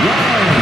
Wow.